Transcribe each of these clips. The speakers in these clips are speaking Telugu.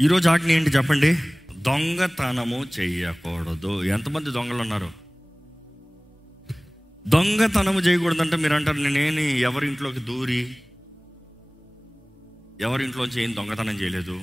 ఈరోజు ఆజ్ఞ ఏంటి చెప్పండి? దొంగతనము చేయకూడదు ఎంతమంది దొంగలు ఉన్నారు? దొంగతనము చేయకూడదంటే మీరు అంటారు నేనేని ఎవరి ఇంట్లోకి దూరి ఎవరి ఇంట్లోంచి ఏం దొంగతనం చేయలేదు.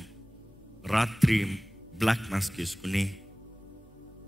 రాత్రి బ్లాక్ మాస్క్ వేసుకుని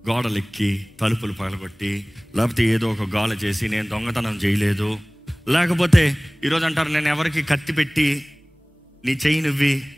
గోడలెక్కి తలుపులు పగలగొట్టి లేకపోతే ఏదో ఒక గోల చేసి నేను దొంగతనం చేయలేదు. లేకపోతే ఈరోజు అంటారు నేను ఎవరికి కత్తి పెట్టి నీ చెయ్యి నువ్వి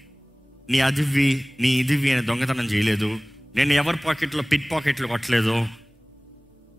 నీ అదివ్వి నీ ఇదివి అని దొంగతనం చేయలేదు. నేను ఎవరి పాకెట్లో పిట్ పాకెట్లు కొట్టలేదు.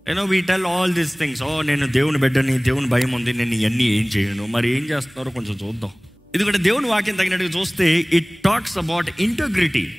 You know we tell all these things ఓ నేను దేవుని బిడ్డని దేవుని భయం ఉంది నేను ఇవన్నీ ఏం చేయను. మరి ఏం చేస్తున్నారో కొంచెం చూద్దాం. ఎందుకంటే దేవుని వాక్యం తగినట్టుగా చూస్తే ఇట్ టాక్స్ అబౌట్ ఇంటగ్రిటీ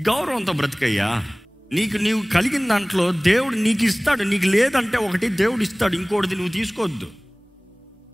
గౌరవంతో బ్రతికయ్యా. నీకు నీవు కలిగిన దాంట్లో దేవుడు నీకు ఇస్తాడు. నీకు లేదంటే ఒకటి దేవుడు ఇస్తాడు. ఇంకోటిది నువ్వు తీసుకోవద్దు.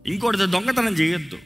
ఇంకోటిది దొంగతనం చేయొద్దు.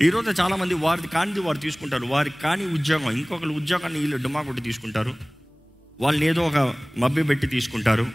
ఈరోజు చాలామంది వారిది కానిది వారు తీసుకుంటారు. వారికి కాని ఉద్యోగం ఇంకొకరు ఉద్యోగాన్ని వీళ్ళు డుమా కొట్టి తీసుకుంటారు. వాళ్ళని ఏదో ఒక మభ్య పెట్టి తీసుకుంటారు.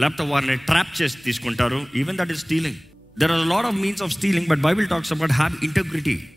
లేకపోతే వారిని ట్రాప్ చేసి తీసుకుంటారు. Even that is stealing there are lot of means of stealing but Bible talks about have integrity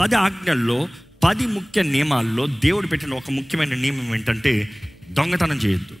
పది ఆజ్ఞల్లో పది ముఖ్య నియమాల్లో దేవుడు పెట్టిన ఒక ముఖ్యమైన నియమం ఏంటంటే దొంగతనం చేయొద్దు.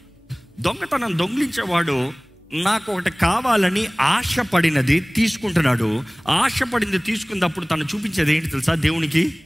దొంగతనం దొంగిలించేవాడు నాకు ఒకటి కావాలని ఆశపడినది తీసుకుంటున్నాడు. ఆశపడింది తీసుకున్నప్పుడు తను చూపించేది ఏంటి తెలుసా దేవునికి?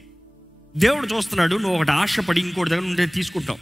దేవుడు చూస్తున్నాడు నువ్వు ఒకటి ఆశపడి ఇంకోటి దగ్గర నుండి తీసుకుంటావు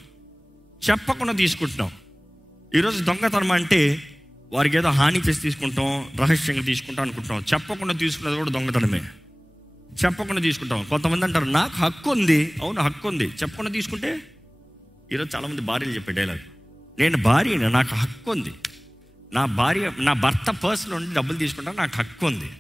చెప్పకుండా తీసుకుంటున్నావు. ఈరోజు దొంగతనం అంటే వారికి ఏదో హాని చేసి తీసుకుంటాం రహస్యంగా తీసుకుంటాం అనుకుంటాం చెప్పకుండా తీసుకున్నది కూడా దొంగతనమే. చెప్పకుండా తీసుకుంటాం. కొంతమంది అంటారు నాకు హక్కు ఉంది. అవును హక్కు ఉంది. చెప్పకుండా తీసుకుంటే ఈరోజు చాలామంది భార్యలు చెప్పే డైలాగ్. నేను భార్యను నాకు హక్కు ఉంది. నా భార్య నా భర్త పర్సన్ నుండి డబ్బులు తీసుకుంటాను నాకు హక్కు ఉంది.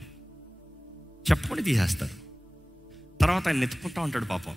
చెప్పకుండా తీసేస్తారు. తర్వాత ఆయన నెత్తుకుంటా ఉంటాడు పాపం.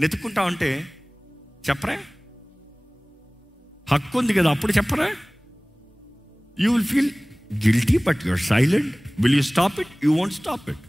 నెత్తుకుంటా ఉంటే చెప్పరా? హక్కు ఉంది కదా అప్పుడు చెప్పరా? You will feel guilty but your silent will you stop it you won't stop it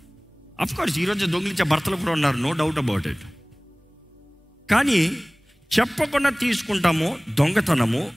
of course ఈరోజు దొంగిలించే భర్తలు కూడా ఉన్నారు నో డౌట్ అబౌట్ ఇట్ కానీ చెప్పకుండా తీసుకుంటాము దొంగతనము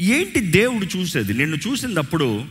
ఏంటి దేవుడు చూసేది? నిన్ను చూసినప్పుడు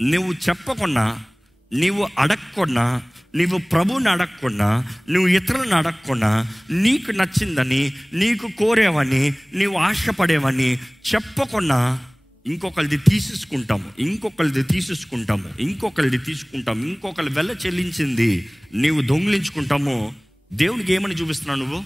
నువ్వు చెప్పకుండా నీవు అడగకుండా నీవు ప్రభువుని అడగకుండా నువ్వు ఇతరులను అడగకుండా నీకు నచ్చిందని నీకు కోరేవని నీవు ఆశపడేవని చెప్పకుండా ఇంకొకరిది తీసేసుకుంటాము ఇంకొకరిది తీసేసుకుంటాము ఇంకొకరిది తీసుకుంటాము ఇంకొకరి వెళ్ళ చెల్లించింది నీవు దొంగిలించుకుంటాము. దేవునికి ఏమని చూపిస్తున్నావు నువ్వు?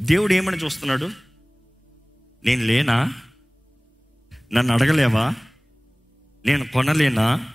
దేవుడు ఏమని చూస్తున్నాడు? నేను లేనా? నన్ను అడగలేవా? నేను కొనలేనా?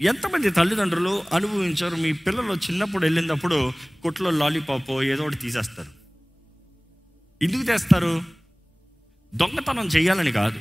ఎంతమంది తల్లిదండ్రులు అనుభవించారు? మీ పిల్లలు చిన్నప్పుడు వెళ్ళినప్పుడు కుట్లో లాలీపాప్ ఏదో ఒకటి తీసేస్తారు. ఎందుకు తెస్తారు? దొంగతనం చేయాలని కాదు.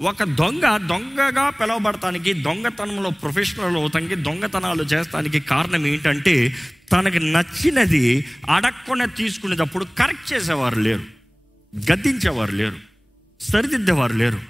ఒక దొంగ దొంగగా పిలవబడటానికి దొంగతనంలో ప్రొఫెషనల్ అవుతానికి దొంగతనాలు చేస్తానికి కారణం ఏంటంటే తనకు నచ్చినది అడగకుండా తీసుకునేటప్పుడు కరెక్ట్ చేసేవారు లేరు. గద్దించేవారు లేరు. సరిదిద్దేవారు లేరు.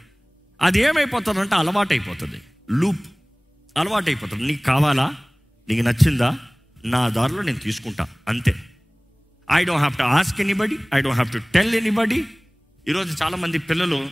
అది ఏమైపోతుందంటే అలవాటైపోతుంది. లూప్. అలవాటైపోతుంది. నీకు కావాలా? నీకు నచ్చిందా? నా దారిలో నేను తీసుకుంటా. అంతే. I don't have to ask anybody I don't have to tell anybody ఈరోజు చాలామంది పిల్లలు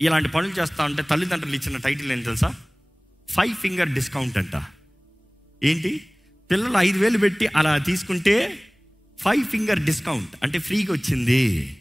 ఇలాంటి పనులు చేస్తా ఉంటే తల్లిదండ్రులు ఇచ్చిన టైటిల్ ఏంటి తెలుసా? ఫైవ్ ఫింగర్ డిస్కౌంట్ అంట. ఏంటి? పిల్లలు ఐదు వేలు పెట్టి అలా తీసుకుంటే ఫైవ్ ఫింగర్ డిస్కౌంట్ అంటే ఫ్రీగా వచ్చింది.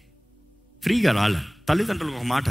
ఫ్రీగా రాలే. తల్లిదండ్రులకు ఒక మాట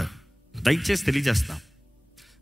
దయచేసి తెలియజేస్తాం.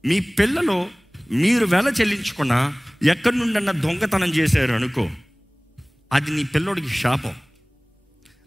మీ పిల్లలు మీరు వెల చెల్లించుకున్న ఎక్కడి నుండన్నా దొంగతనం చేశారు అనుకో అది నీ పిల్లోడికి శాపం.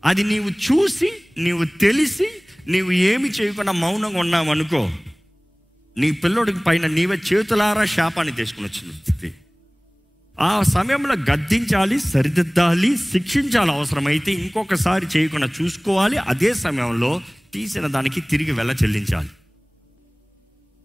అది నీవు చూసి నీవు తెలిసి నీవు ఏమి చేయకుండా మౌనంగా ఉన్నావు అనుకో నీ పిల్లోడికి పైన నీవే చేతులారా శాపాన్ని తీసుకుని స్థితి. ఆ సమయంలో గద్దించాలి సరిదిద్దాలి శిక్షించాలి అవసరమైతే ఇంకొకసారి చేయకుండా చూసుకోవాలి. అదే సమయంలో తీసిన దానికి తిరిగి వెళ్ళ చెల్లించాలి.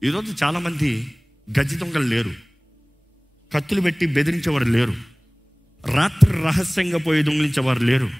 ఈరోజు చాలామంది గజ్జి దొంగలు లేరు. కత్తులు పెట్టి బెదిరించేవారు లేరు. రాత్రి రహస్యంగా పోయి దొంగిలించేవారు లేరు.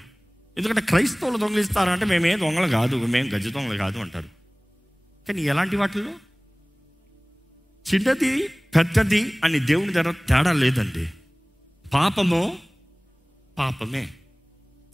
ఎందుకంటే క్రైస్తవులు దొంగిలిస్తారంటే మేమే దొంగలు కాదు మేము గజ్జి దొంగలు కాదు అంటారు. కానీ ఎలాంటి వాటిల్లో? చిన్నది పెద్దది అని దేవుని ధర తేడా లేదండి. పాపము పాపమే.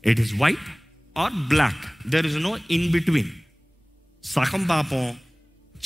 It is white or black there is no in between సగం పాపం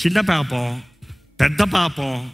చిన్న పాపం పెద్ద పాపం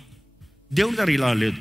దేవుని దగ్గర ఇలా లేదు.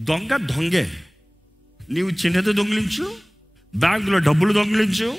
దొంగ దొంగే. నీవు చిన్నది దొంగిలించు బ్యాంకులో డబ్బులు దొంగిలించు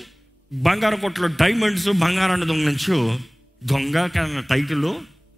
బంగారం కొట్లో డైమండ్స్ బంగారాన్ని దొంగిలించు. దొంగ కన్నా టైటిల్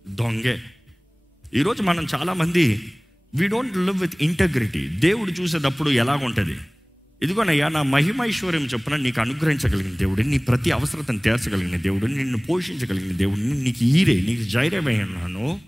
దొంగే. ఈరోజు మనం చాలామంది we don't live with integrity దేవుడు చూసేటప్పుడు ఎలాగుంటుంది? ఉంటుంది ఇదిగోనయ్యా నా మహిమైశ్వర్యం చొప్పున నీకు అనుగ్రహించగలిగిన దేవుడు నీ ప్రతి అవసరతను తీర్చగలిగిన దేవుడు నిన్ను పోషించగలిగిన దేవుడిని నీకు ఈరే నీకు జైరమై ఉన్నాను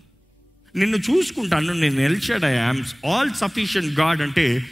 నిన్ను చూసుకుంటాను నేను నిలిచాడు I am all sufficient God అంటే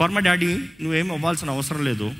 పర్మ డాడీ నువ్వేం అవ్వాల్సిన అవసరం లేదు.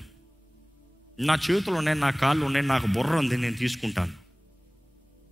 నా చేతులు ఉన్నాయి నా కాళ్ళు ఉన్నాయి నాకు బుర్ర ఉంది నేను తీసుకుంటాను.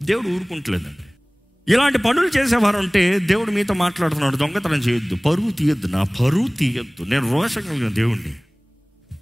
దేవుడు ఊరుకుంటలేదండి. ఇలాంటి పనులు చేసేవారు ఉంటే దేవుడు మీతో మాట్లాడుతున్నాడు దొంగతనం చేయొద్దు పరువు తీయొద్దు నా పరువు తీయొద్దు నేను రోషం కలిగిన దేవుణ్ణి.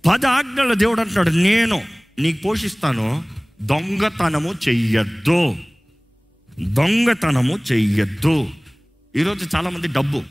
పద ఆజ్ఞల దేవుడు అంటున్నాడు నేను నీకు పోషిస్తాను దొంగతనము చెయ్యొద్దు. దొంగతనము చెయ్యొద్దు. ఈరోజు చాలామంది డబ్బు.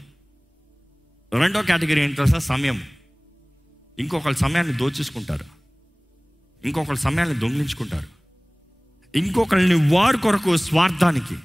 రెండో కేటగిరీ ఏంటో సార్ సమయం. ఇంకొకళ్ళ సమయాన్ని దోచేసుకుంటారు. ఇంకొకళ్ళ సమయాన్ని దొంగిలించుకుంటారు. ఇంకొకరిని వారి కొరకు స్వార్థానికి.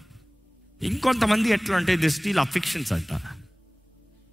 ఇంకొంతమంది ఎట్లా అంటే ది స్టీల్ అఫిక్షన్స్ అంట.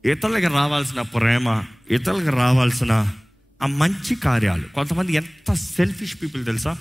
ఇతరులకు రావాల్సిన ప్రేమ ఇతరులకు రావాల్సిన ఆ మంచి కార్యాలు. కొంతమంది ఎంత సెల్ఫిష్ పీపుల్ తెలుసా?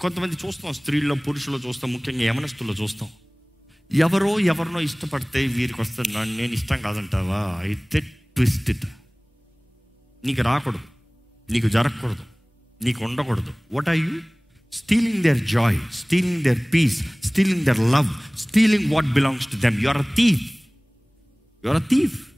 కొంతమంది చూస్తాం స్త్రీల్లో పురుషుల్లో చూస్తాం ముఖ్యంగా యమనస్తుల్లో చూస్తాం. ఎవరో ఎవరినో ఇష్టపడితే వీరికి వస్తే నేను ఇష్టం కాదంటావా? అయితే ట్విస్ట్ ఇట్ నీకు రాకూడదు నీకు జరగకూడదు నీకు ఉండకూడదు. What are you stealing their joy stealing their peace stealing their love stealing what belongs to them you're a thief you're a thief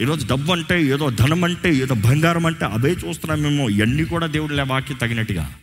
ఈరోజు డబ్బు అంటే ఏదో ధనం అంటే ఏదో బంగారం అంటే అవే చూస్తున్నాం మేము ఇవన్నీ కూడా దేవుడి వాక్యం తగినట్టుగా.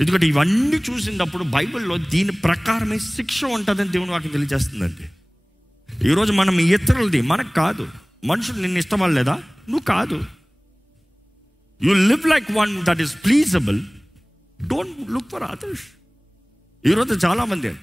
ఎందుకంటే ఇవన్నీ చూసినప్పుడు బైబిల్లో దీని ప్రకారమే శిక్ష ఉంటుందని దేవుని వాక్యం తెలియజేస్తుందండి. ఈరోజు మనం ఇతరులది మనకు కాదు. మనుషులు నిన్ను ఇష్టపడలేదా? నువ్వు కాదు. You live like one that is pleasable don't look for others ఈరోజు చాలామంది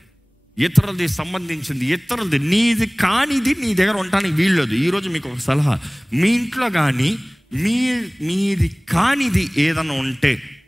ఇతరులది సంబంధించింది ఇతరులది నీది కానిది నీ దగ్గర ఉండటానికి వీల్లేదు. ఈరోజు మీకు ఒక సలహా. మీ ఇంట్లో కానీ మీ మీది కానిది ఏదైనా ఉంటే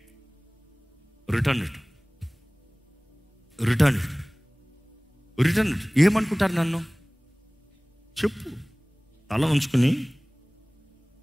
return it. Return it. Return it. ఏమనుకుంటారు నన్ను? చెప్పు. తల ఉంచుకుని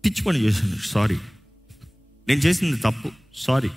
పిచ్చి పని చేశాను. సారీ. నేను చేసింది తప్పు. సారీ.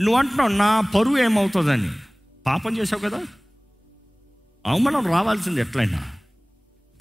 నువ్వు అంటున్నావు నా పరువు ఏమవుతుందని. పాపం చేసావు కదా? అవమానం రావాల్సింది ఎట్లయినా.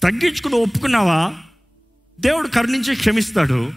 తగ్గించుకుని ఒప్పుకున్నావా? దేవుడు కరుణించి క్షమిస్తాడు.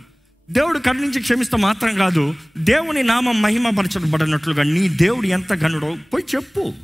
దేవుడు కరుణించి క్షమిస్తే మాత్రం కాదు దేవుని నామం మహిమపరచబడినట్లుగా నీ దేవుడు ఎంత గనుడో పోయి చెప్పు.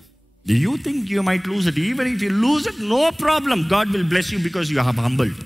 You think you might lose it even if you lose it no problem God will bless you because you have humbled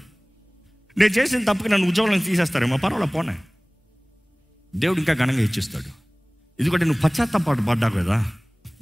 నేను చేసిన తప్పుకి నన్ను ఉద్యోగం తీసేస్తారేమో పర్వాలే పోనే. దేవుడు ఇంకా ఘనంగా ఇచ్చిస్తాడు ఎందుకంటే నువ్వు పశ్చాత్తాపాటు పడ్డావు కదా.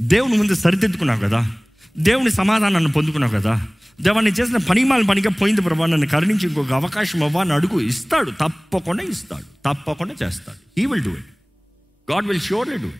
దేవుని ముందు సరిదిద్దుకున్నావు కదా. దేవుని సమాధానాన్ని పొందుకున్నావు కదా. దేవాన్ని చేసిన పనిమాల పనిగా పోయింది ప్రభా. నన్ను కరుణించి ఇంకొక అవకాశం అవ్వా అని అడుగు. ఇస్తాడు. తప్పకుండా ఇస్తాడు. తప్పకుండా చేస్తాడు. He will do it God will surely do it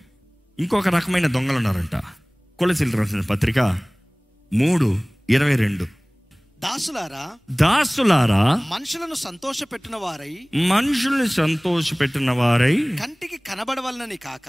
ఇంకొక రకమైన దొంగలు ఉన్నారంట. కొలసిల్ రాసిన పత్రిక మూడు ఇరవై రెండు. దాసులారా దాసులారా మనుషులను సంతోషపెట్టిన వారై మనుషుల్ని సంతోషపెట్టిన వారై కంటికి కనబడవలనని కాక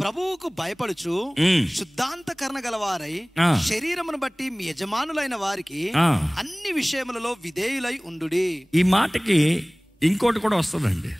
ప్రభువుకు భయపడుచు శుద్ధాంతకరణ గల వారై. శరీరమును బట్టి మీ యజమానులైన వారికి. అన్ని విషయములలో విధేయులై ఉండుడి. ఈ మాటకి ఇంకోటి కూడా వస్తుందండి.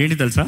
ఏంటి తెలుసా?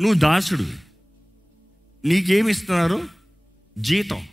నువ్వు దాసుడు. నీకేమి ఇస్తున్నారు? జీతం.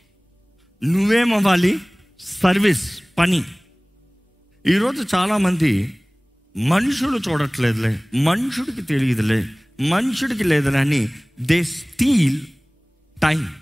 నువ్వేమవ్వాలి సర్వీస్. పని. ఈరోజు చాలామంది మనుషులు చూడట్లేదులే మనుషుడికి తెలియదులే మనుషుడికి లేదులే అని దే స్టీల్ టైం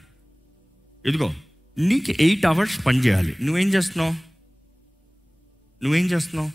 ఇదిగో నీకు ఎయిట్ అవర్స్ పని చేయాలి. నువ్వేం చేస్తున్నావు? నువ్వేం చేస్తున్నావు?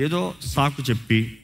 ఏదో సాకు చెప్పి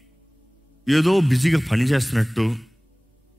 ఏదో బిజీగా పని చేస్తున్నట్టు.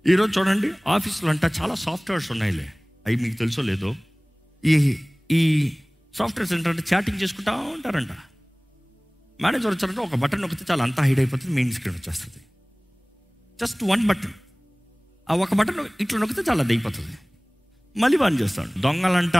ఈరోజు చూడండి ఆఫీసులో అంట చాలా సాఫ్ట్వేర్స్ ఉన్నాయిలే. అవి మీకు తెలుసో లేదో? ఈ ఈ సాఫ్ట్వేర్ సెంటర్ అంటే చాటింగ్ చేసుకుంటా ఉంటారంట. మేనేజర్ వచ్చారంటే ఒక బటన్ నొక్కితే చాలా అంతా హైడ్ అయిపోతుంది మెయిన్ స్క్రీన్ వచ్చేస్తుంది. Just one button. ఆ ఒక బటన్ ఇట్లా నొక్కితే చాలా అది అయిపోతుంది. మళ్ళీ పని చేస్తాడు. దొంగలంట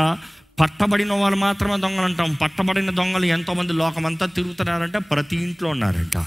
పట్టబడిన వాళ్ళు మాత్రమే దొంగలంటాం. పట్టబడిన దొంగలు ఎంతోమంది లోకమంతా తిరుగుతున్నారంటే ప్రతి ఇంట్లో ఉన్నారంట.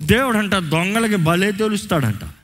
దేవుడంట దొంగలకి భలే తెలుస్తాడంట.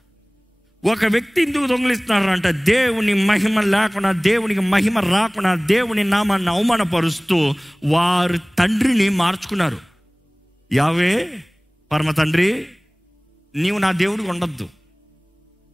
ఒక వ్యక్తి ఎందుకు దొంగిలిస్తున్నారంట దేవుని మహిమ లేకుండా దేవునికి మహిమ రాకుండా దేవుని నామాన్ని అవమానపరుస్తూ వారు తండ్రిని మార్చుకున్నారు. యావే పరమ తండ్రి నీవు నా దేవుడికి ఉండొద్దు.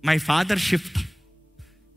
మై ఫాదర్ షిఫ్ట్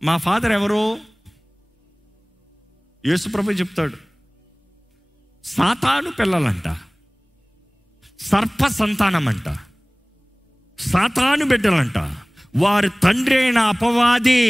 మా ఫాదర్ ఎవరు? యేసుప్రభు చెప్తాడు. సాతాను పిల్లలంట సర్ప సంతానం అంట సాతాను బిడ్డలంట. వారి తండ్రి అయిన అపవాది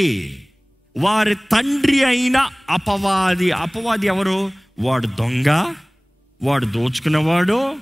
వారి తండ్రి అయిన అపవాది. అపవాది ఎవరు? వాడు దొంగ వాడు దోచుకునేవాడు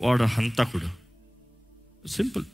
వాడు హంతకుడు. సింపుల్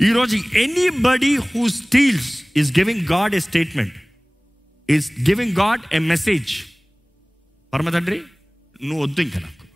ఈరోజు anybody who steals is giving God a statement is giving God a message పరమ తండ్రి నువ్వు వద్దు ఇంకా నాకు.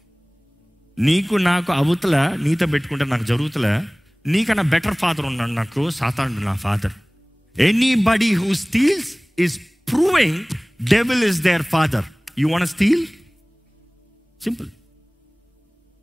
నీకు నాకు అవతల నీతో పెట్టుకుంటే నాకు జరుగుతలే. నీకన్నా బెటర్ ఫాదర్ ఉన్నాడు నాకు సాతానుడు నా father anybody who steals is proving devil is their father you want steal simple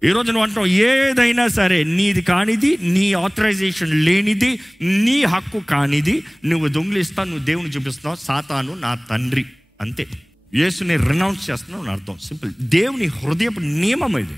ఈరోజు నువ్వు అంటావు ఏదైనా సరే నీది కానిది నీ ఆథరైజేషన్ లేనిది నీ హక్కు కానిది నువ్వు దొంగిలిస్తావు నువ్వు దేవుని చూపిస్తావు సాతాను నా తండ్రి. అంతే. యేసుని రినౌన్స్ చేస్తున్నావు అని అర్థం. సింపుల్ దేవుని హృదయపు నియమం ఇది.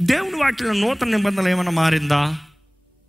దేవుని వాటిలో నూతన నిబంధనలు ఏమైనా మారిందా?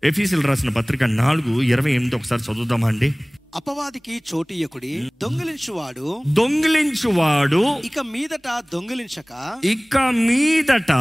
ఎఫీసీలు రాసిన పత్రిక నాలుగు ఇరవై ఎనిమిది ఒకసారి చదువుదామా అండి? అపవాదికి చోటీయకుడి దొంగిలించువాడు. దొంగిలించువాడు. ఇక మీదట దొంగిలించక. ఇక మీదట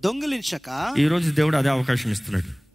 దొంగిలించక. ఈరోజు దేవుడు అదే అవకాశం ఇస్తున్నాడు.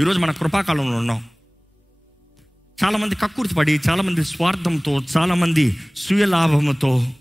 ఈరోజు మన కృపాకాలంలో ఉన్నాం. చాలామంది కక్కుర్తి పడి చాలామంది స్వార్థంతో చాలామంది సుయ లాభముతో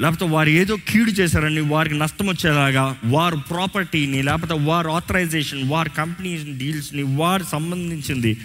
లేకపోతే వారు ఏదో కీడు చేశారని వారికి నష్టం వచ్చేలాగా వారు ప్రాపర్టీని లేకపోతే వారు ఆథరైజేషన్ వారి కంపెనీ డీల్స్ని వారు సంబంధించింది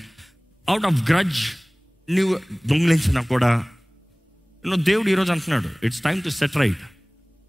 అవుట్ ఆఫ్ గ్రడ్జ్ నువ్వు దొంగిలించినా కూడా నువ్వు దేవుడు ఈరోజు అంటున్నాడు it's time to set right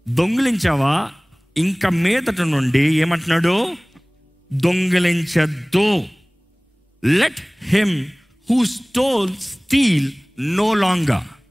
దొంగిలించావా? ఇంకా మీదట నుండి ఏమంటున్నాడు? దొంగిలించద్దు. Let him who stole steal no longer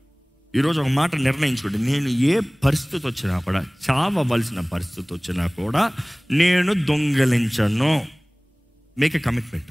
ఈరోజు ఒక మాట నిర్ణయించుకోండి. నేను ఏ పరిస్థితి వచ్చినా కూడా చావవలసిన పరిస్థితి వచ్చినా కూడా నేను దొంగిలించను. మేక్ ఎ కమిట్మెంట్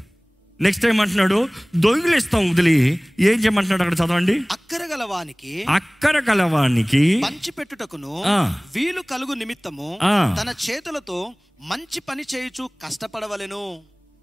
నెక్స్ట్ ఏమంటున్నాడు దొంగిలిస్తాం వదిలి. ఏం చేయమంటున్నాడు అక్కడ చదవండి? అక్కర గలవానికి అక్కర కలవానికి పంచిపెట్టుటకును ఆ. వీలు కలుగు నిమిత్తము. తన చేతులతో మంచి పని చేయుచు కష్టపడవలెను.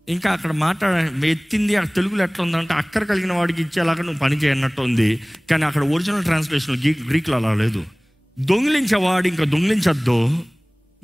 ఇంకా అక్కడ మాట్లాడ ఎత్తింది ఆ తెలుగులో ఎట్లా ఉందంటే అక్కర కలిగిన వాడికి ఇచ్చేలాగా నువ్వు పని చేయనట్టు ఉంది. కానీ అక్కడ ఒరిజినల్ ట్రాన్స్లేషన్ గ్రీక్లో అలా లేదు. దొంగిలించేవాడు ఇంకా దొంగిలించద్దు.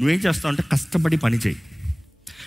నువ్వేం చేస్తావు అంటే కష్టపడి పని చేయి.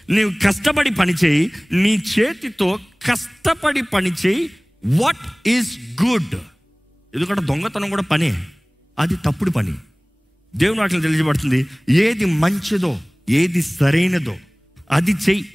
నీవు కష్టపడి పని చేయి. నీ చేతితో కష్టపడి పని చేయి. వాట్ ఈస్ గుడ్ ఎందుకంటే దొంగతనం కూడా పనే. అది తప్పుడు పని. దేవుని వాటిని తెలియజేయబడుతుంది. ఏది మంచిదో ఏది సరైనదో అది చెయ్యి.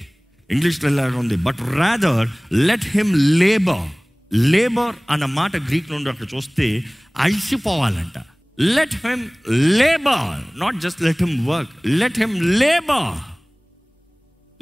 ఇంగ్లీష్లో ఇలాగ ఉంది? But rather let him labour labour అన్న మాట గ్రీక్ నుండి అక్కడ చూస్తే అలసిపోవాలంట. Let him labour not just let him work let him labour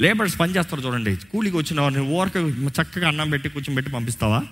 labours పని చేస్తారు చూడండి. కూలికి వచ్చిన వారిని ఊరక చక్కగా అన్నం పెట్టి కూర్చోబెట్టి పంపిస్తావా?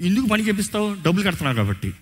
ఎందుకు పని చేపిస్తావు? డబ్బులు కడుతున్నావు కాబట్టి.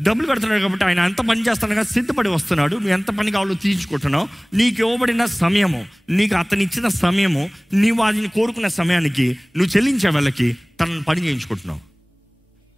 డబ్బులు కడుతున్నాడు కాబట్టి ఆయన ఎంత పని చేస్తానగా సిద్ధపడి వస్తున్నాడు. నువ్వు ఎంత పని కావాలో తీర్చుకుంటున్నావు. నీకు ఇవ్వబడిన సమయము నీకు అతను ఇచ్చిన సమయము నీవు వాడిని కోరుకున్న సమయానికి నువ్వు చెల్లించే వాళ్ళకి తనను పని చేయించుకుంటున్నావు.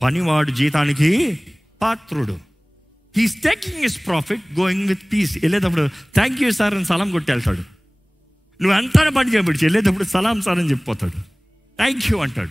పనివాడు జీతానికి పాత్రుడు. His taking is profit going with peace వెళ్ళేటప్పుడు థ్యాంక్ యూ సార్ అని సలాం కొట్టి వెళ్తాడు. నువ్వు అంతా పని చేయబడి వెళ్ళేటప్పుడు సలాం సార్ అని చెప్పిపోతాడు. థ్యాంక్ యూ అంటాడు.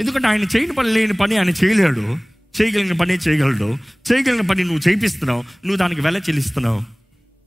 ఎందుకంటే ఆయన చేయని పని లేని పని ఆయన చేయలేడు. చేయగలిగిన పని చేయగలడు. చేయగలిగిన పని నువ్వు చేయిస్తున్నావు నువ్వు దానికి వెల చెల్లిస్తున్నావు.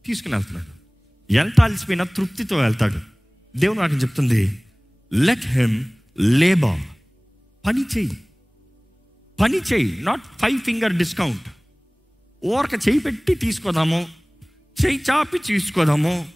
తీసుకుని వెళ్తున్నాడు. ఎంత అలసిపోయినా తృప్తితో వెళ్తాడు. దేవుడు నాకు చెప్తుంది లెట్ హెమ్ లేబర్ పని చేయి. పని చేయి. నాట్ ఫైవ్ ఫింగర్ డిస్కౌంట్ ఓరక చేయి పెట్టి తీసుకోదాము. చేయి చాపి తీసుకోదాము.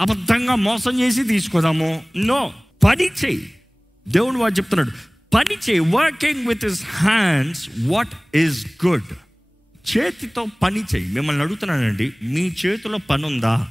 అబద్ధంగా మోసం చేసి తీసుకోదాము. నో పని చేయి. దేవుడు వాడు చెప్తున్నాడు పని చేయి working with his hands what is good చేతితో పని చేయి. మిమ్మల్ని అడుగుతున్నానండి మీ చేతిలో పని ఉందా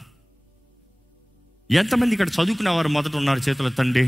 ఎంతమంది ఇక్కడ చదువుకున్న వారు మొదట ఉన్నారు చేతుల తండ్రి?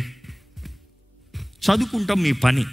చదువుకుంటాం మీ పని.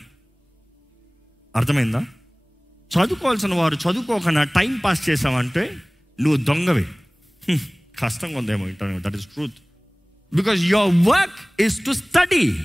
అర్థమైందా? చదువుకోవాల్సిన వారు చదువుకోకుండా టైం పాస్ చేసామంటే నువ్వు దొంగవే. కష్టంగా ఉందేమో interview that is truth because your work is to study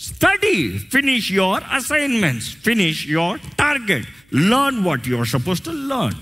study finish your assignments finish your target learn what you're suppose to learn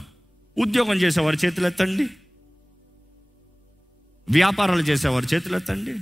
ఉద్యోగం చేసేవారి చేతులు ఎత్తండి చేసేవారి చేతులు ఎత్తండి వ్యాపారాలు చేసేవారు చేతులు ఎత్తండి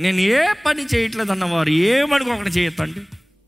నేను ఏ పని చేయట్లేదు అన్నవారు ఏమనుకోకుండా చేయొద్దండి.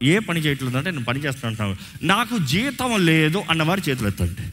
ఏ పని చేయట్లేదు అంటే నేను పని చేస్తాను నాకు జీతం లేదు అన్నవారు చేతులు ఎత్తండి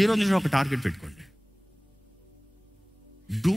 ఈ రోజు ఒక టార్గెట్ పెట్టుకోండి. డూ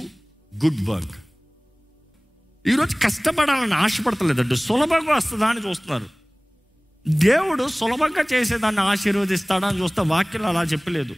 గుడ్ వర్క్ ఈరోజు కష్టపడాలని ఆశపడతలేదండి సులభంగా వస్తుందా అని చూస్తున్నారు. దేవుడు సులభంగా చేసేదాన్ని ఆశీర్వదిస్తాడా అని చూస్తే వాక్యం అలా చెప్పలేదు.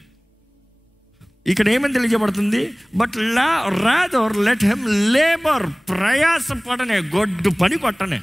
ఇక్కడ ఏమని తెలియజేయబడుతుంది? But law rather let him labour ప్రయాసపడనే గొడ్డు పని కొట్టనే.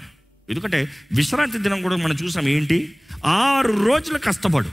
ఎందుకంటే విశ్రాంతి దినం కూడా మనం చూసాం ఏంటి? ఆరు రోజులు కష్టపడు.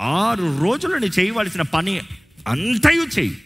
ఆరు రోజులు నీ చేయవలసిన పని అంతయు చెయ్యి.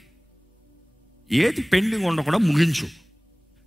ఏది పెండింగ్ ఉండకుండా ముగించు.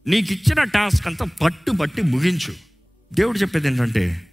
నీకు ఇచ్చిన టాస్క్ అంతా పట్టు పట్టి ముగించు. దేవుడు చెప్పేది ఏంటంటే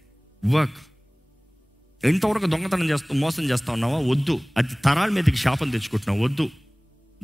వర్క్. ఎంతవరకు దొంగతనం చేస్తూ మోసం చేస్తా ఉన్నావా? వద్దు. అది తరాల మీదకి శాపం తెచ్చుకుంటున్నావు. వద్దు.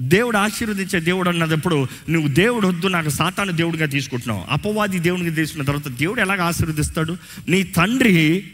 దేవుడు ఆశీర్వదించే దేవుడు అన్నదప్పుడు నువ్వు దేవుడు వద్దు నాకు సాతాను దేవుడిగా తీసుకుంటున్నావు. అపవాది దేవుడిగా తీసుకున్న తర్వాత దేవుడు ఎలాగ ఆశీర్వదిస్తాడు? నీ తండ్రి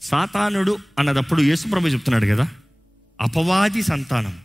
సాతానుడు అన్నదప్పుడు యేసుప్రభు చెప్తున్నాడు కదా? అపవాది సంతానం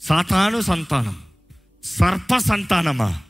సాతాను సంతానం సర్ప సంతానమా?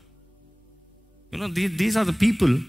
You know these are the people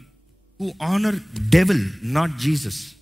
who honour devil not Jesus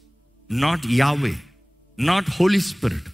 not Yahweh not Holy Spirit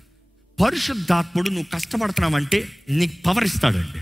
పరిశుద్ధాత్ముడు నువ్వు కష్టపడుతున్నావంటే నీకు పవర్ ఇస్తాడండి.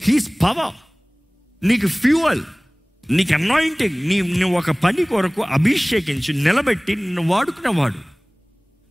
హీస్ పవర్ నీకు ఫ్యూయల్ నీకు అనాయింటింగ్ నీ నువ్వు ఒక పని కొరకు అభిషేకించి నిలబెట్టి నిన్ను వాడుకునేవాడు.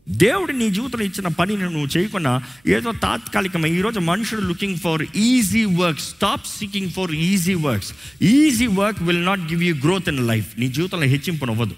దేవుడు నీ జీవితంలో ఇచ్చిన పనిని నువ్వు చేయకుండా ఏదో తాత్కాలికమై ఈరోజు మనుషుడు looking for easy work stop seeking for easy works easy work will not give you growth in life నీ జీవితంలో హెచ్చింపునవ్వదు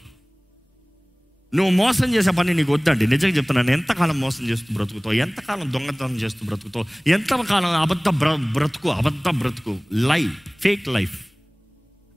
నువ్వు మోసం చేసే పని నీకు వద్దండి. నిజంగా చెప్తున్నాను ఎంతకాలం మోసం చేస్తూ బ్రతుకుతావు? ఎంతకాలం దొంగతనం చేస్తూ బ్రతుకుతావు? ఎంతకాలం అబద్ధ బ్ర బ్రతుకు అబద్ధ బ్రతుకు? లైఫ్ ఫేక్ లైఫ్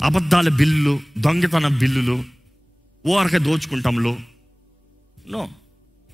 అబద్ధాల బిల్లులు దొంగతన బిల్లులు ఓరక దోచుకుంటాంలో. నో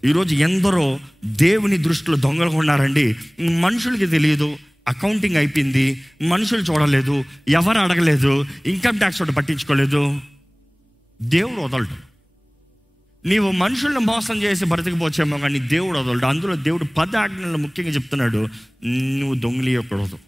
ఈరోజు ఎందరో దేవుని దృష్టిలో దొంగలుగా ఉన్నారండి. మనుషులకి తెలియదు అకౌంటింగ్ అయిపోయింది మనుషులు చూడలేదు ఎవరు అడగలేదు ఇన్కమ్ ట్యాక్స్ ఒకటి పట్టించుకోలేదు. దేవుడు వదలడు. నీవు మనుషులను మోసం చేసి బ్రతికిపోచేమో కానీ దేవుడు వదలడు. అందులో దేవుడు పద ఆజ్ఞలు ముఖ్యంగా చెప్తున్నాడు నువ్వు దొంగలియకూడదు.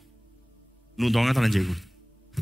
నువ్వు దొంగతనం చేయకూడదు.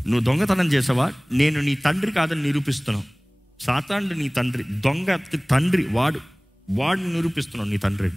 నువ్వు దొంగతనం చేసావా? నేను నీ తండ్రి కాదని నిరూపిస్తున్నావు. సాతాండు నీ తండ్రి దొంగ తండ్రి వాడు వాడిని నిరూపిస్తున్నావు నీ తండ్రిని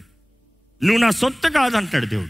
నువ్వు నా సొత్తు కాదంటాడు దేవుడు.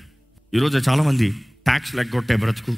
ఈరోజు చాలామంది ట్యాక్స్ లెగ్గొట్టే బ్రతుకు.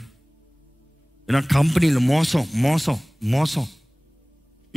నా కంపెనీలు మోసం మోసం మోసం.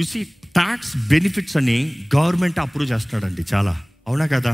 సీ ట్యాక్స్ బెనిఫిట్స్ అని గవర్నమెంట్ అప్రూవ్ చేస్తున్నాడండి చాలా. అవునా కదా?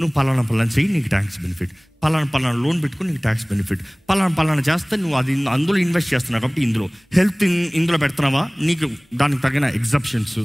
నువ్వు పలానా పలానా చెయ్యి నీకు ట్యాక్స్ బెనిఫిట్ పలానా పలానా లోన్ పెట్టుకుని నీకు ట్యాక్స్ బెనిఫిట్ పలానా పలానా చేస్తే నువ్వు అది అందులో ఇన్వెస్ట్ చేస్తున్నావు కాబట్టి ఇందులో. హెల్త్ ఇందులో పెడుతున్నావా? నీకు దానికి తగిన ఎగ్జప్షన్స్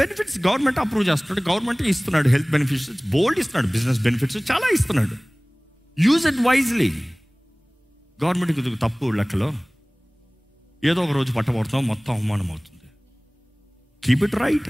బెనిఫిట్స్ గవర్నమెంట్ అప్రూవ్ చేస్తున్నాడు. గవర్నమెంట్ ఇస్తున్నాడు హెల్త్ బెనిఫిట్స్. బోల్డ్ ఇస్తున్నాడు. బిజినెస్ బెనిఫిట్స్ చాలా ఇస్తున్నాడు. యూజ్ ఇట్ వైజ్లీ గవర్నమెంట్కి తప్పు లెక్కలో. ఏదో ఒక రోజు పట్టబడతాం మొత్తం అవమానం అవుతుంది. కీప్ ఇట్ రైట్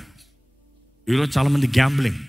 ఈరోజు చాలామంది గ్యాంబ్లింగ్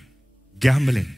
గ్యాంబ్లింగ్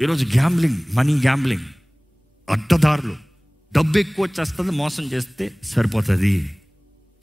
ఈరోజు గ్యాంబ్లింగ్ మనీ గ్యాంబ్లింగ్ అడ్డదారులు. డబ్బు ఎక్కువ వచ్చేస్తుంది మోసం చేస్తే సరిపోతుంది.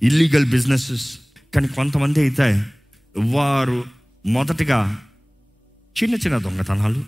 ఇల్లీగల్ బిజినెసెస్ కానీ కొంతమంది అయితే వారు మొదటిగా చిన్న చిన్న దొంగతనాలు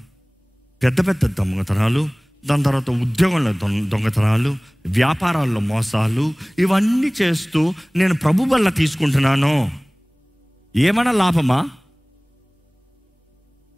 పెద్ద పెద్ద దొంగతనాలు దాని తర్వాత ఉద్యోగంలో దొంగ దొంగతనాలు వ్యాపారాల్లో మోసాలు ఇవన్నీ చేస్తూ నేను ప్రభు వల్ల తీసుకుంటున్నాను. ఏమైనా లాభమా?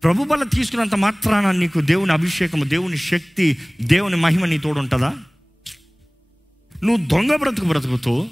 ప్రభు వల్ల తీసుకున్నంత మాత్రాన నీకు దేవుని అభిషేకము దేవుని శక్తి దేవుని మహిమ నీ తోడు ఉంటుందా నువ్వు దొంగ బ్రతుకు బ్రతుకుతూ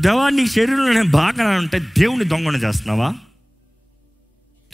దేవా నీ శరీరంలో నేను బాగా ఉంటే దేవుని దొంగన చేస్తున్నావా?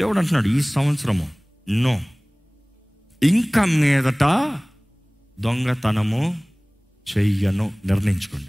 దేవుడు అంటున్నాడు ఈ సంవత్సరము నో. ఇంకా మీదట దొంగతనము చెయ్యను నిర్ణయించుకోండి.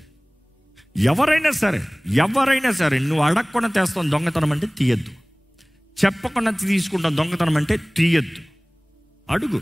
ఎవరైనా సరే ఎవరైనా సరే నువ్వు అడగకుండా తెస్తాం దొంగతనం అంటే తీయద్దు. చెప్పకుండా తీసుకుంటాం దొంగతనం అంటే తీయద్దు. అడుగు.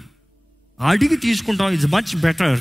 అడిగి తీసుకుంటాం ఇట్స్ మచ్ బెటర్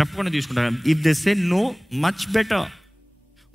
చెప్పకుండా తీసుకుంటాం if they say no much better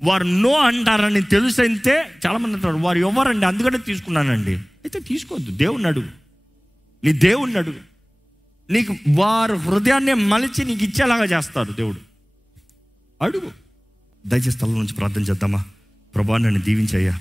వారు నో అంటారని తెలుసైతే చాలామంది అంటారు వారు ఎవరండి అందుకనే తీసుకున్నానండి. అయితే తీసుకోవద్దు. దేవుణ్ణి అడుగు. నీ దేవుణ్ణి అడుగు. నీకు వారు హృదయాన్ని మలిచి నీకు ఇచ్చేలాగా చేస్తారు దేవుడు. అడుగు. దయచేసి స్థలం నుంచి ప్రార్థన చేద్దామా? ప్రభా నన్ను దీవించయ్యా.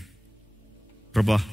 ప్రభా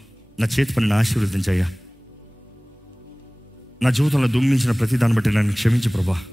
నా చేతి పనిని ఆశీర్వదించయ్యా. నా జీవితంలో దుమ్మించిన ప్రతి దాన్ని బట్టి నన్ను క్షమించు ప్రభా.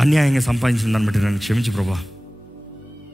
అన్యాయంగా సంపాదించిన దాన్ని బట్టి నన్ను క్షమించు ప్రభా.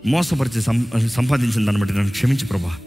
మోసపరిచి సంపాదించిన దాన్ని బట్టి నన్ను క్షమించు ప్రభా.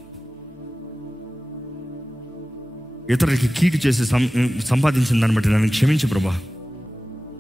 ఇతరులకి కీడు చేసి సం- సంపాదించిన దాన్ని బట్టి నన్ను క్షమించు ప్రభా.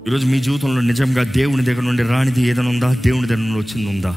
ఈరోజు మీ జీవితంలో నిజంగా దేవుని దగ్గర నుండి రానిది ఏదైనా ఉందా? దేవుని దగ్గర నుండి వచ్చింది ఉందా?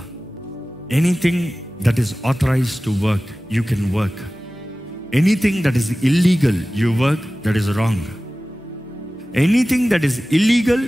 Anything that is authorize to work you can work anything that is illegal you work that is wrong anything that is illegal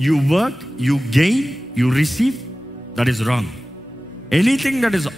you work you gain you receive that is wrong anything that is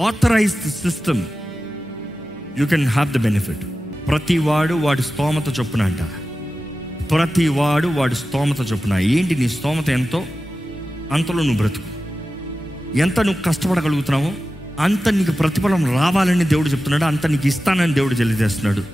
authorized system you can have the benefit ప్రతి వాడు వాడి స్తోమత చొప్పున అంట ప్రతి వాడు వాడి స్తోమత చొప్పున. ఏంటి నీ స్తోమత ఎంతో? అంతలో నువ్వు బ్రతుకు. ఎంత నువ్వు కష్టపడగలుగుతున్నావో అంత నీకు ప్రతిఫలం రావాలని దేవుడు చెప్తున్నాడు అంత నీకు ఇస్తానని దేవుడు తెలియజేస్తున్నాడు.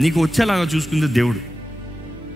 నీకు వచ్చేలాగా చూసుకుంది దేవుడు.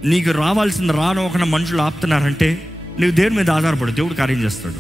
నీకు రావాల్సింది రానోకన మనుషులు ఆపుతున్నారంటే నువ్వు దేవుడి మీద ఆధారపడు? దేవుడు కార్యం చేస్తాడు.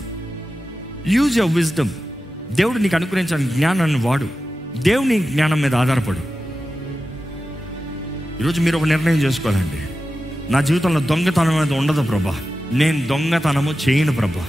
యూజ్ యువర్ విజ్డమ్ దేవుడు నీకు అనుగ్రహించిన జ్ఞానాన్ని వాడు. దేవుని జ్ఞానం మీద ఆధారపడు. ఈరోజు మీరు ఒక నిర్ణయం చేసుకోవాలండి. నా జీవితంలో దొంగతనం అనేది ఉండదు ప్రభా. నేను దొంగతనము చేయను ప్రభా.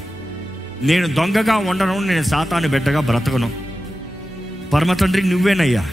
నేను దొంగగా ఉండను నేను సాతాను బిడ్డగా బ్రతకను. పరమ తండ్రి నువ్వేనయ్యా.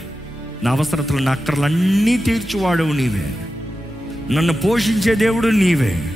నా అవసరతలు నా అక్కర్లన్నీ తీర్చువాడు నీవే. నన్ను పోషించే దేవుడు నీవే.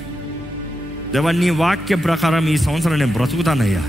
దేవా నీ వాక్య ప్రకారం ఈ సంవత్సరం నేను బ్రతుకుతానయ్యా.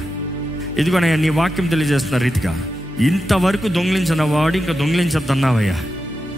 ఇదిగోనయ్యా నీ వాక్యం తెలియజేస్తున్న రీతిగా ఇంతవరకు దొంగిలించిన వాడు ఇంకా దొంగిలించద్దన్నావయ్యా.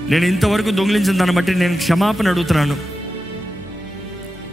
నేను ఇంతవరకు దొంగిలించిన దాన్ని బట్టి నేను క్షమాపణ అడుగుతున్నాను.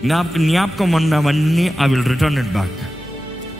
జ్ఞాపకం జ్ఞాపకం ఉన్నవన్నీ I will return it back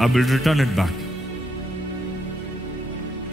I will return it back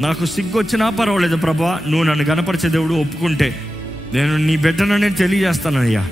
నాకు సిగ్గు వచ్చినా పర్వాలేదు ప్రభా నువ్వు నన్ను గనపరిచే దేవుడు ఒప్పుకుంటే. నేను నీ బిడ్డననే తెలియజేస్తానయ్యా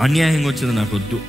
అన్యాయంగా వచ్చేది నాకు వద్దు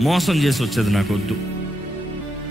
మోసం చేసి వచ్చేది నాకు వద్దు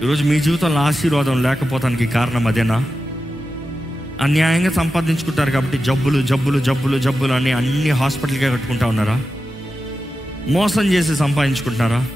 ఈరోజు మీ జీవితంలో ఆశీర్వాదం లేకపోతానికి కారణం అదేనా? అన్యాయంగా సంపాదించుకుంటారు కాబట్టి జబ్బులు జబ్బులు జబ్బులు జబ్బులు అని అన్ని హాస్పిటల్కే కట్టుకుంటా ఉన్నారా? మోసం చేసి సంపాదించుకుంటున్నారా?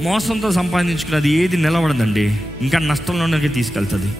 మోసంతో సంపాదించుకున్నది ఏది నిలబడదండి. ఇంకా నష్టంలోనే తీసుకెళ్తుంది.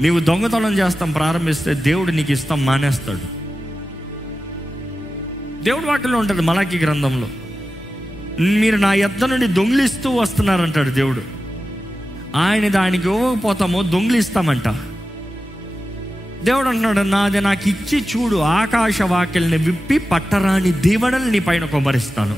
నీవు దొంగతనం చేస్తాం ప్రారంభిస్తే దేవుడు నీకు ఇస్తాం మానేస్తాడు. దేవుడు వాటిలో ఉంటుంది మలాకి గ్రంథంలో. మీరు నా ఎద్ద నుండి దొంగిలిస్తూ వస్తున్నారంటాడు దేవుడు. ఆయన దానికి ఇవ్వకపోతామో దొంగిలిస్తామంట. దేవుడు అంటున్నాడు నాది నాకు ఇచ్చి చూడు ఆకాశ వాక్యల్ని విప్పి పట్టరాని దీవెనలు నీ పైన కొమ్మరిస్తాను.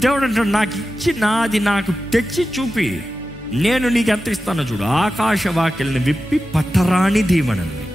దేవుడు అంటాడు నాకు ఇచ్చి నాది నాకు తెచ్చి చూపి నేను నీకు ఎంత ఇస్తానో చూడు ఆకాశ వాక్యల్ని విప్పి పట్టరాని దీవెనల్ని.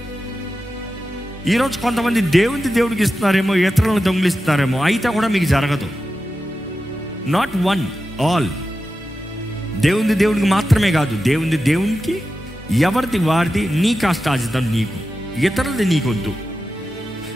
ఈరోజు కొంతమంది దేవుని దేవుడికి ఇస్తున్నారేమో ఇతరులను దొంగిలిస్తున్నారేమో అయితే కూడా మీకు జరగదు. నాట్ వన్ ఆల్ దేవుని దేవునికి మాత్రమే కాదు దేవుని దేవునికి ఎవరిది వారిది నీ కాస్త ఆజితం నీకు ఇతరులది నీకొద్దు.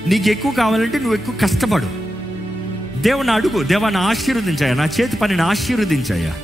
నీకు ఎక్కువ కావాలంటే నువ్వు ఎక్కువ కష్టపడు. దేవుని అడుగు దేవాన్ని ఆశీర్వదించాయా నా చేతి పనిని ఆశీర్వదించాయా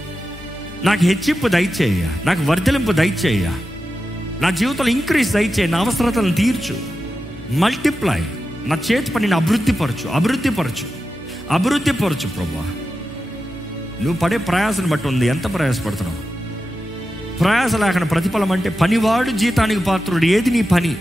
నాకు హెచ్చింపు దయచేయ నాకు వర్ధలింపు దయచేయ నా జీవితంలో ఇంక్రీజ్ దయచేయ నా అవసరతలను తీర్చు. మల్టిప్లై నా చేతి పనిని అభివృద్ధిపరచు అభివృద్ధిపరచు అభివృద్ధిపరచు ప్రభా. నువ్వు పడే ప్రయాసం బట్టి ఉంది. ఎంత ప్రయాసపడుతున్నావు? ప్రయాస లేకుండా ప్రతిఫలం అంటే పనివాడు జీతానికి పాత్రుడు. ఏది నీ పని?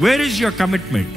వేర్ ఈజ్ యువర్ కమిట్మెంట్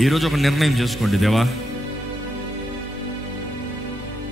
ఈరోజు ఒక నిర్ణయం చేసుకోండి దేవా.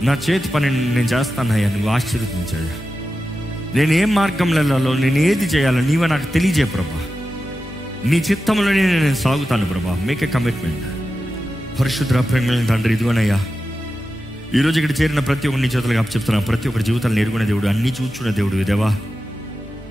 నా చేతి పని నేను చేస్తానయ్యా నువ్వు ఆశీర్వదించాయా నేను ఏం మార్గంలో వెళ్ళాలో నేను ఏది చేయాలో నీవే నాకు తెలియజే ప్రభా. నీ చిత్తంలోనే నేను సాగుతాను ప్రభా. మేక్ ఏ కమిట్మెంట్ పరిశుద్ధ ప్రేమ తండ్రి ఇదిగోనయ్యా. ఈరోజు ఇక్కడ చేరిన ప్రతి ఒక్కరి చేతులకు చేతులుగా చెప్తున్నా ప్రతి ఒక్కరి జీవితాలు నేర్కొనే దేవుడు అన్ని చూచుకునే దేవుడు దేవా.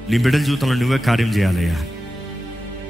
నీ బిడ్డల జీవితంలో నువ్వే కార్యం చేయాలయ్యా.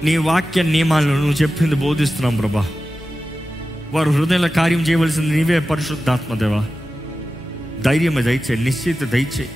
నీ వాక్య నియమాలను నువ్వు చెప్పింది బోధిస్తున్నాం ప్రభా. వారు హృదయంలో కార్యం చేయవలసింది నీవే పరిశుద్ధాత్మ దేవా. ధైర్యం దయచే నిశ్చిత దయచే.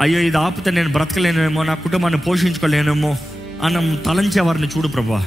అయ్యో ఇది ఆపితే నేను బ్రతకలేనేమో నా కుటుంబాన్ని పోషించుకోలేనేమో అన్న తలంచే వారిని చూడు ప్రభా.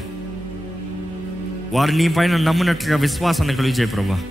వారు నీ పైన నమ్మినట్లుగా విశ్వాసాన్ని కలిగే ప్రభా.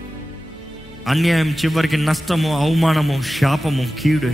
అన్యాయం చివరికి నష్టము అవమానము శాపము కీడు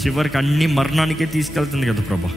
చివరికి అన్ని మరణానికే తీసుకెళ్తుంది కదా ప్రభా.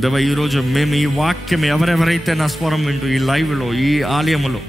దేవ ఈరోజు మేము ఈ వాక్యం ఎవరెవరైతే నా స్వరం వింటూ ఈ లైవ్లో ఈ ఆలయంలో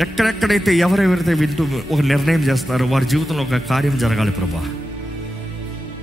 ఎక్కడెక్కడైతే ఎవరెవరైతే వింటూ ఒక నిర్ణయం చేస్తారో వారి జీవితంలో ఒక కార్యం జరగాలి ప్రభా.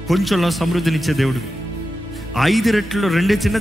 కొంచెంలో సమృద్ధినిచ్చే దేవుడు. ఐదు రెట్లు రెండు చిన్న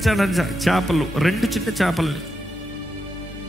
చేపలు రెండు చిన్న చేపలు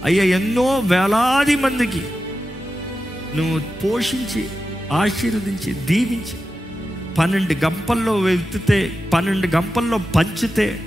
అయ్యా ఎన్నో వేలాది మందికి నువ్వు పోషించి ఆశీర్వదించి దీవించి పన్నెండు గంపల్లో వెతితే పన్నెండు గంపల్లో పంచితే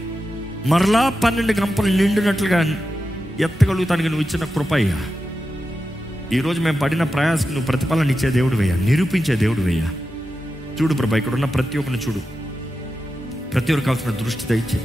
మరలా పన్నెండు గంపలు నిండినట్లుగా ఎత్తగలుగుతానికి నువ్వు ఇచ్చిన కృపయ్యా ఈరోజు మేము పడిన ప్రయాసకు నువ్వు ప్రతిఫలన ఇచ్చే దేవుడు వేయ నిరూపించే దేవుడు వేయ. చూడు ప్రభా ఇక్కడ ఉన్న ప్రతి ఒక్కరిని చూడు. ప్రతి ఒక్కరికి కావాల్సిన దృష్టి దయచే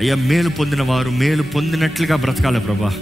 అయ్యా మేలు పొందిన వారు మేలు పొందినట్లుగా బ్రతకాలి ప్రభా.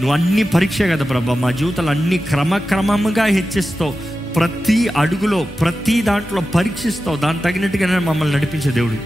నువ్వు అన్ని పరీక్ష కదా ప్రభా. మా జీవితాలు అన్ని క్రమక్రమముగా హెచ్చిస్తావు. ప్రతి అడుగులో ప్రతి దాంట్లో పరీక్షిస్తావు. దాని తగినట్టుగానే మమ్మల్ని నడిపించే దేవుడు.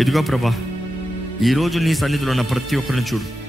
ఎదుగో ప్రభా ఈరోజు నీ సన్నిధిలో ఉన్న ప్రతి ఒక్కరిని చూడు.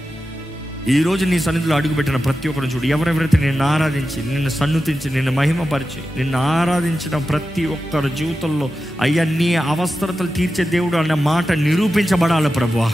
ఈరోజు నీ సన్నిధిలో అడుగుపెట్టిన ప్రతి ఒక్కరిని చూడు. ఎవరెవరైతే నిన్ను ఆరాధించి నిన్ను సన్నుతించి నిన్ను మహిమపరిచి నిన్ను ఆరాధించిన ప్రతి ఒక్కరి జీవితంలో అయ్యా నీ అవసరతలు తీర్చే దేవుడు అన్న మాట నిరూపించబడాలి ప్రభు.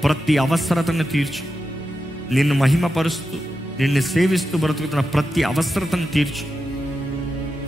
ప్రతి అవసరతను తీర్చు. నిన్ను మహిమపరుస్తూ నిన్ను సేవిస్తూ బ్రతుకుతున్న ప్రతి అవసరతను తీర్చు.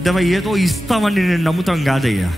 దేవ ఏదో ఇస్తామని నేను నమ్ముతాం కాదయ్యా.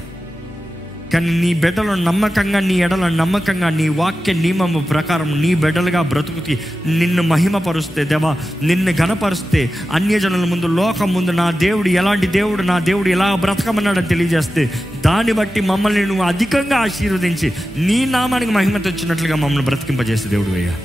కానీ నీ బిడ్డలో నమ్మకంగా నీ ఎడల నమ్మకంగా నీ వాక్య నియమము ప్రకారం నీ బిడ్డలుగా బ్రతుకుతి నిన్ను మహిమపరుస్తే దేవా నిన్ను గణపరుస్తే అన్యజనుల ముందు లోకం ముందు నా దేవుడు ఎలాంటి దేవుడు నా దేవుడు ఎలా బ్రతకమన్నాడని తెలియజేస్తే దాన్ని బట్టి మమ్మల్ని నువ్వు అధికంగా ఆశీర్వదించి నీ నామానికి మహిమ తెచ్చినట్లుగా మమ్మల్ని బ్రతికింపజేసే దేవుడు అయ్యా.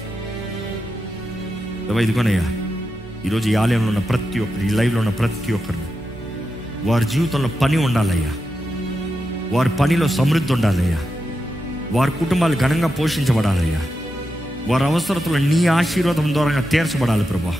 దేవా ఇదిగోనయ్యా ఈరోజు ఈ ఆలయంలో ఉన్న ప్రతి ఒక్కరు ఈ లైవ్లో ఉన్న ప్రతి ఒక్కరు వారి జీవితంలో పని ఉండాలయ్యా. వారి పనిలో సమృద్ధి ఉండాలయ్యా. వారి కుటుంబాలు ఘనంగా పోషించబడాలయ్యా. వారి అవసరతలు నీ ఆశీర్వాదం ద్వారా తీర్చబడాలి ప్రభా.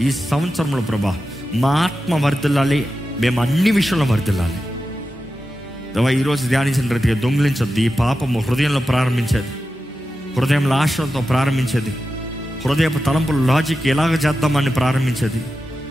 ఈ సంవత్సరంలో ప్రభా మా ఆత్మ వర్ధిల్లాలి మేము అన్ని విషయంలో వర్ధిల్లాలి. దేవా ఈరోజు ధ్యానించిన రీతిగా దొంగిలించద్దు ఈ పాపము హృదయంలో ప్రారంభించేది హృదయంలో ఆశలతో ప్రారంభించేది. హృదయపు తలంపుల లాజిక్ ఎలాగ చేద్దామని ప్రారంభించేది?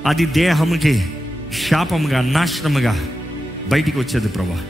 అది దేహముకి శాపముగా నాశనముగా బయటికి వచ్చేది ప్రభా.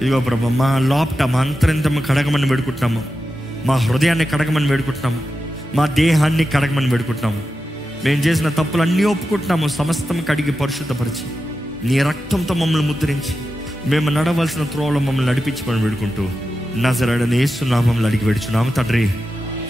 ఇదిగో ప్రభా మా లోపట మా అంతరింతము కడగమని వేడుకుంటున్నాము. మా హృదయాన్ని కడగమని వేడుకుంటున్నాము. మా దేహాన్ని కడగమని వేడుకుంటున్నాము. మేము చేసిన తప్పులన్నీ ఒప్పుకుంటున్నాము. సమస్తం కడిగి పరిశుద్ధపరిచి నీ రక్తంతో మమ్మల్ని ముద్రించి మేము నడవలసిన త్రోవలో మమ్మల్ని నడిపించమని వేడుకుంటూ నజరడని ఏసునామంలో అడిగి వేడుచున్నాము తండ్రి.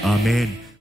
ఆమెన్.